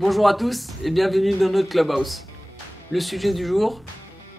Bonjour à tous et bienvenue dans notre Clubhouse. Le sujet du jour,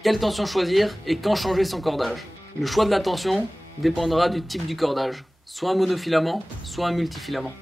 quelle tension choisir et quand changer son cordage Le choix de la tension dépendra du type du cordage, soit un monofilament, soit un multifilament.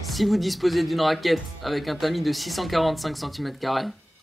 Si vous disposez d'une raquette avec un tamis de 645 cm,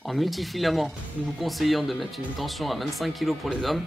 en multifilament, nous vous conseillons de mettre une tension à 25 kg pour les hommes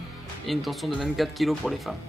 et une tension de 24 kg pour les femmes.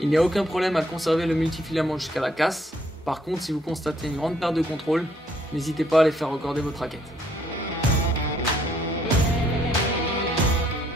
Il n'y a aucun problème à conserver le multifilament jusqu'à la casse. Par contre, si vous constatez une grande perte de contrôle, n'hésitez pas à aller faire recorder votre raquette.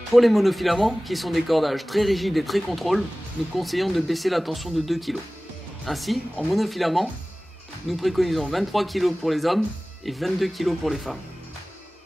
Pour les monofilaments, qui sont des cordages très rigides et très contrôles, nous conseillons de baisser la tension de 2 kg. Ainsi, en monofilament, nous préconisons 23 kg pour les hommes et 22 kg pour les femmes.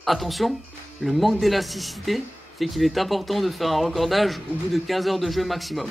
Attention, le manque d'élasticité fait qu'il est important de faire un recordage au bout de 15 heures de jeu maximum.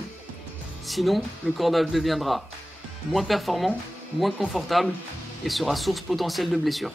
Sinon, le cordage deviendra moins performant, moins confortable et sera source potentielle de blessures.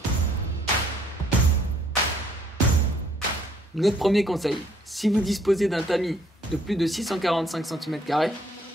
Notre premier conseil, si vous disposez d'un tamis de plus de 645 cm,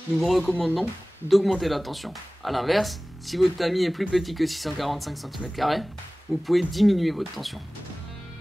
nous vous recommandons d'augmenter la tension. A l'inverse, si votre tamis est plus petit que 645 cm, vous pouvez diminuer votre tension.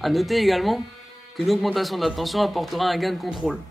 A noter également qu'une augmentation de la tension apportera un gain de contrôle.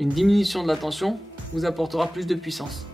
Une diminution de la tension vous apportera plus de puissance.